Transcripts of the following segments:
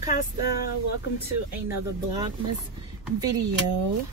LaCosta. Welcome to another Vlogmas video.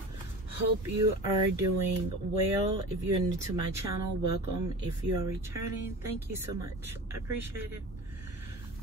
Hope you are doing well. If you're new to my channel, welcome. If you are returning, thank you so much. I appreciate it.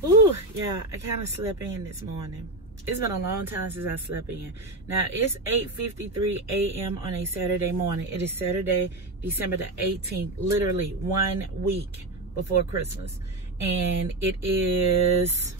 Ooh, yeah, I kind of slept in this morning. It's been a long time since I slept in. Now, it's 8.53 a.m. on a Saturday morning. It is Saturday, December the 18th, literally one week before Christmas. And it is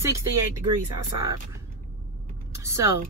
68 degrees outside. So,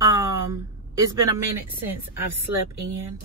um, it's been a minute since I've slept in.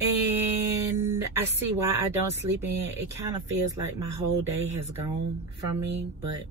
And I see why I don't sleep in. It kind of feels like my whole day has gone from me. But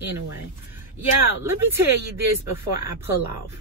anyway, y'all, let me tell you this before I pull off.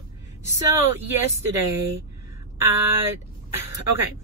So yesterday, I, okay,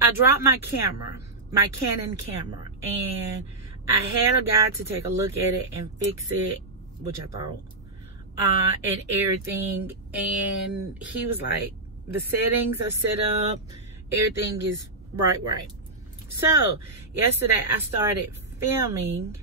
I dropped my camera, my Canon camera, and I had a guy to take a look at it and fix it, which I thought, uh, and everything. And he was like, the settings are set up, everything is right, right. So yesterday I started filming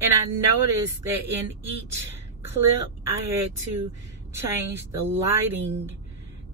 and I noticed that in each clip I had to change the lighting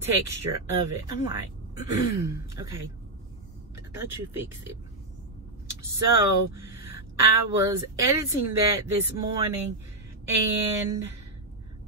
texture of it. I'm like, okay, I thought you fixed it. So I was editing that this morning and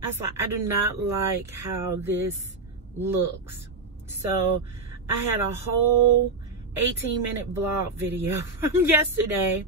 I was like, I do not like how this looks. So I had a whole 18 minute vlog video from yesterday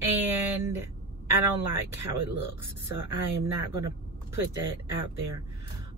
and I don't like how it looks. So I am not going to put that out there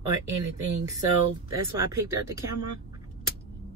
or anything. So that's why I picked up the camera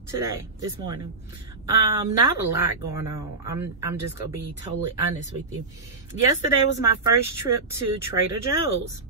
today, this morning. Um, not a lot going on. I'm I'm just gonna be totally honest with you. Yesterday was my first trip to Trader Joe's.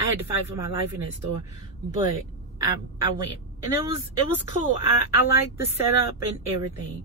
I had to fight for my life in that store, but I I went and it was it was cool. I I like the setup and everything.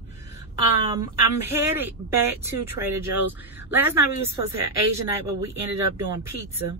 Um, I'm headed back to Trader Joe's. Last night we were supposed to have Asian night, but we ended up doing pizza.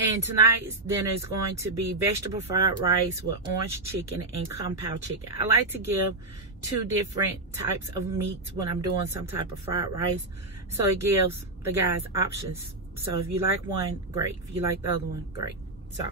And tonight's dinner is going to be vegetable fried rice with orange chicken and kung pao chicken. I like to give two different types of meats when I'm doing some type of fried rice. So it gives the guys options. So if you like one, great. If you like the other one, great. So,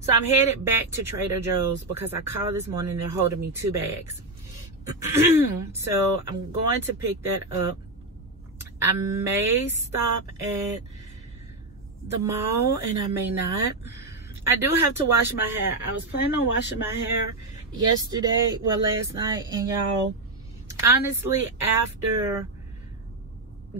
so I'm headed back to Trader Joe's because I called this morning. And they're holding me two bags. so I'm going to pick that up. I may stop at the mall and I may not. I do have to wash my hair. I was planning on washing my hair yesterday, well, last night, and y'all, honestly, after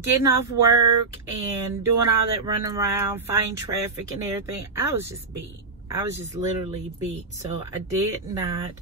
getting off work and doing all that running around, fighting traffic and everything, I was just beat. I was just literally beat. So I did not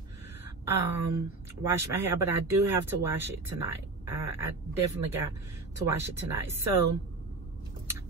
um, wash my hair, but I do have to wash it tonight. I, I definitely got to wash it tonight. So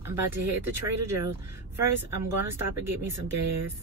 I'm about to head to Trader Joe's. First, I'm going to stop and get me some gas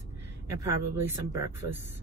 and probably some breakfast.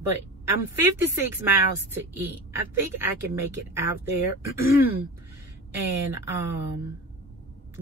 But I'm 56 miles to eat. I think I can make it out there and um,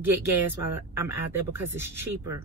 get gas while I'm out there because it's cheaper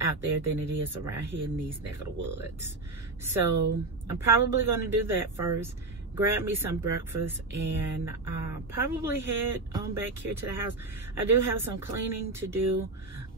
out there than it is around here in these neck of the woods. So I'm probably going to do that first. Grab me some breakfast and uh, probably head on back here to the house. I do have some cleaning to do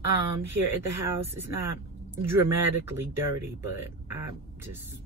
um, here at the house. It's not dramatically dirty, but I'm just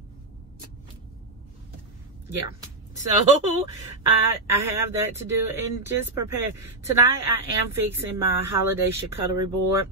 yeah. So I I have that to do and just prepare. Tonight I am fixing my holiday charcuterie board.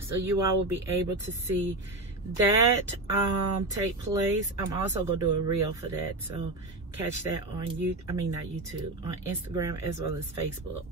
So you all will be able to see that um take place. I'm also gonna do a reel for that. So catch that on you I mean not YouTube on Instagram as well as Facebook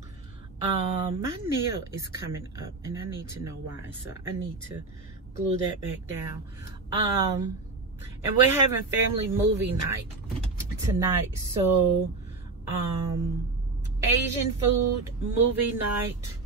um my nail is coming up and I need to know why so I need to glue that back down um and we're having family movie night tonight. So, um, Asian food movie night.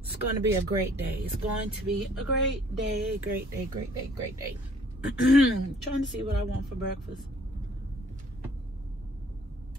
It's going to be a great day. It's going to be a great day, great day, great day, great day. trying to see what I want for breakfast.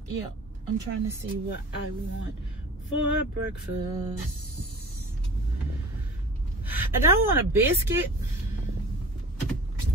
Yeah, I'm trying to see what I want for breakfast. I don't want a biscuit.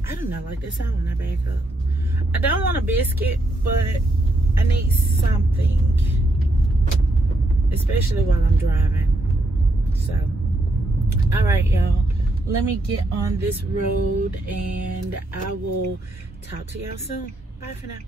I do not like that sound when I back up. I don't want a biscuit, but I need something. especially while I'm driving. So, all right, y'all. Let me get on this road and I will talk to y'all soon. Bye for now.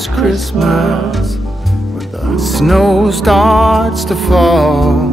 It's Christmas when the snow starts to fall.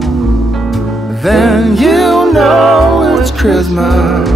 Then you know it's Christmas.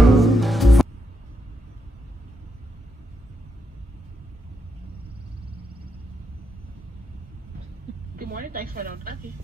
Good morning. Thanks for the donkey.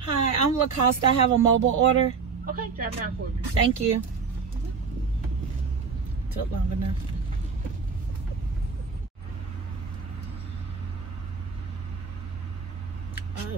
Hi, I'm Lacoste. I have a mobile order. Okay, drive down for me. Thank you. Mm-hmm. Took long enough.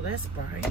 Oh, that's bright.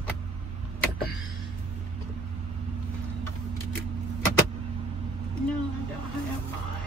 No, I don't have my.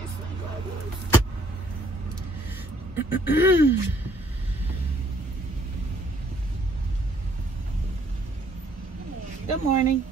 Good morning.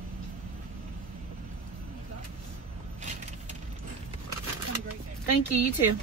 Thank you, you too.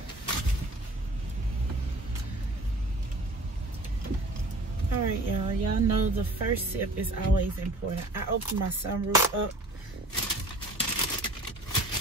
All right, y'all. Y'all know the first sip is always important. I opened my sunroof up.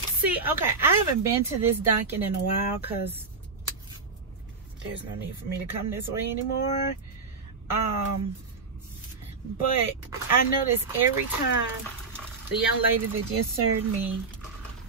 See, okay, I haven't been to this Dunkin' in a while because there's no need for me to come this way anymore. Um, but I notice every time the young lady that just served me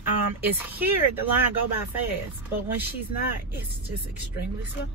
um, is here, the line go by fast. But when she's not, it's just extremely slow.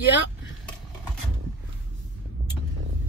Yep.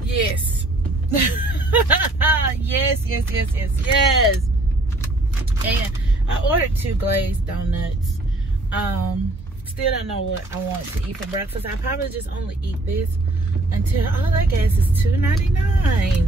Yes. yes, yes, yes, yes, yes. And I ordered two glazed donuts. Um, still don't know what I want to eat for breakfast. I probably just only eat this until all oh, that gas is $2.99.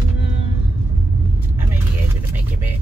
Mm, I may be able to make it back.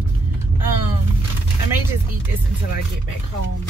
Um, I may just eat this until I get back home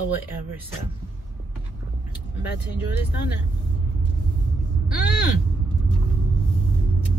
or whatever. So I'm about to enjoy this donut. Mmm.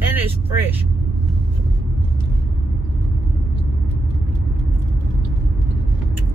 And it's fresh.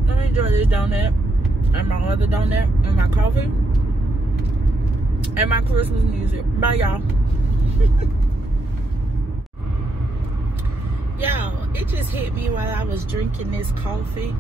Let me enjoy this donut and my other donut and my coffee and my Christmas music. Bye, y'all. y'all, it just hit me while I was drinking this coffee.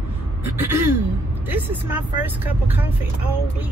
This is my first cup of coffee all week.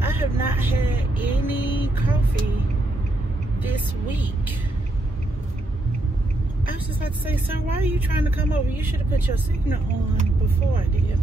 I have not had any coffee this week. I was just about to say, sir, why are you trying to come over? You should have put your signal on before I did.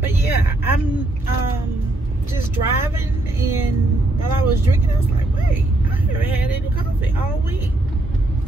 But yeah, I'm um, just driving and while I was drinking, I was like, wait, I haven't had any coffee all week.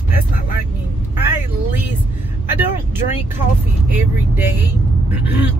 That's not like me. I at least, I don't drink coffee every day.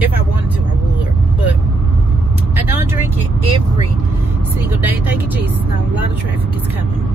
if I wanted to, I would. But I don't drink it every single day. Thank you, Jesus. Now, a lot of traffic is coming.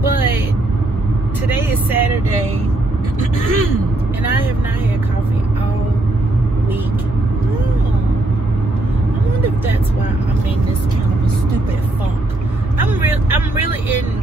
But today is Saturday, and I have not had coffee all week long. I wonder if that's why I'm in this kind of a stupid funk. I'm real. I'm really in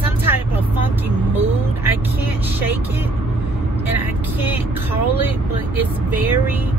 some type of funky mood. I can't shake it, and I can't call it, but it's very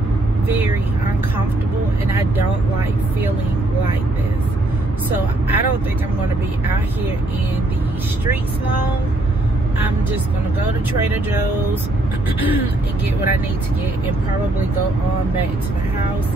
very uncomfortable and I don't like feeling like this. So I don't think I'm going to be out here in the streets long. I'm just to go to Trader Joe's and get what I need to get and probably go on back to the house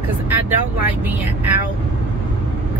because I don't like being out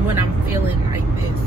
when I'm feeling like this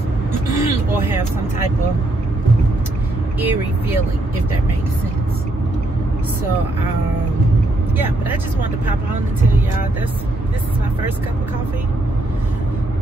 or have some type of eerie feeling if that makes sense. So, um, yeah, but I just wanted to pop on and tell y'all this this is my first cup of coffee.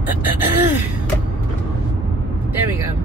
there we go.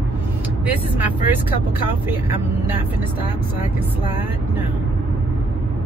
This is my first cup of coffee. I'm not finna stop so I can slide. No.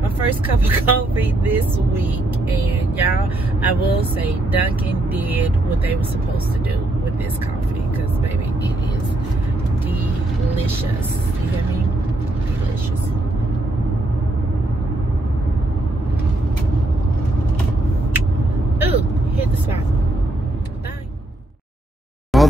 My first cup of coffee this week. And y'all, I will say Dunkin' did what they were supposed to do with this coffee. Because, baby, it is delicious. You hear me?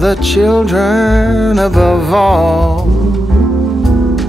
The children above all.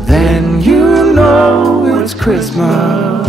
Then you know it's Christmas.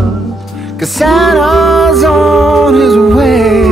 Cause Santa's on his way.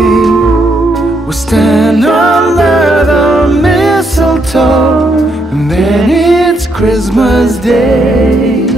We'll stand under the mistletoe, and then it's Christmas Day.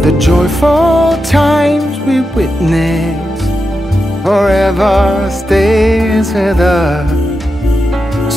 The joyful times we witness forever stays with us.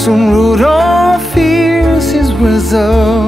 Soon Rudolph hears his whistle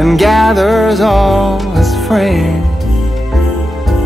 and gathers all his friends.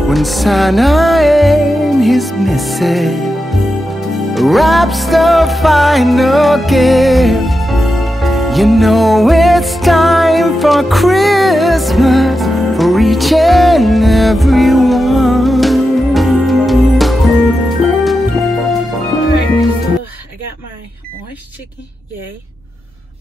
When Santa and his missus wraps the final gift, you know it's time for Christmas for each and every one. Chicken, yay.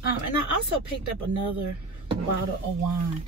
Um, and I also picked up another bottle of wine.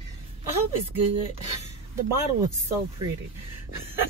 I hope it's good. The bottle was so pretty.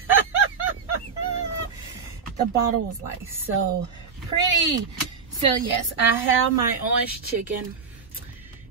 the bottle was like so pretty. So yes, I have my orange chicken.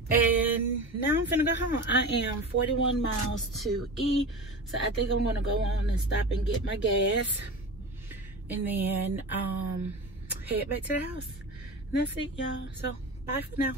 And now I'm finna go home. I am 41 miles to E. So I think I'm gonna go on and stop and get my gas. And then um head back to the house. That's it, y'all. So bye for now.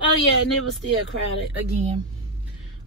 Oh yeah, and it was still crowded again.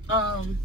Um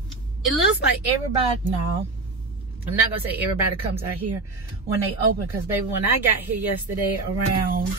it looks like everybody no i'm not gonna say everybody comes out here when they open because baby when i got here yesterday around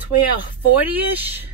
12 40 ish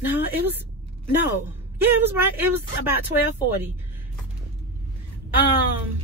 no it was no yeah it was right it was about 12 40 um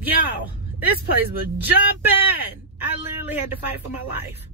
y'all this place was jumping i literally had to fight for my life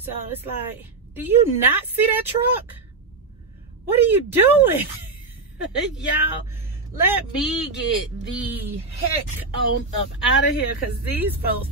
so it's like do you not see that truck? What are you doing? Y'all let me get the heck on up out of here because these folks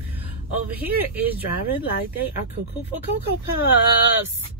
over here is driving like they are cuckoo for cocoa puffs.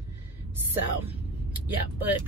So yeah but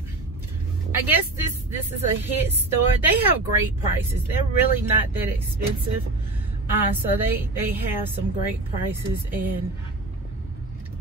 i guess this this is a hit store. They have great prices. They're really not that expensive. Uh so they they have some great prices and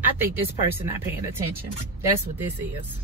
i think this person not paying attention that's what this is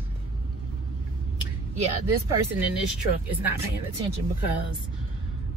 yeah, this person in this truck is not paying attention because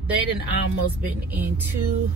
they done almost been in two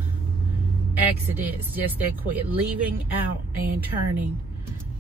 accidents just that quick, leaving out and turning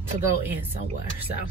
to go in somewhere. So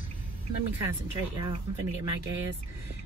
let me concentrate, y'all. I'm gonna get my gas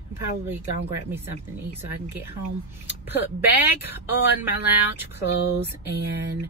and probably gonna grab me something to eat so I can get home, put back on my lounge clothes and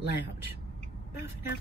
lounge. Bye for now.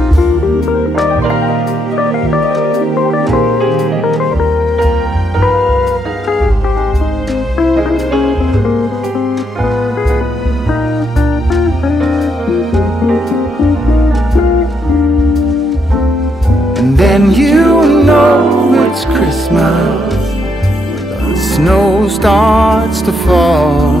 Starts to fall.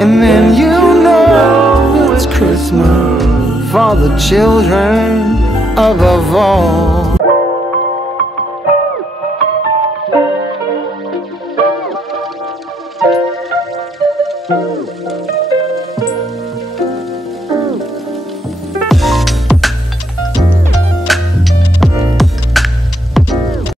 And then you know it's Christmas for the children above all.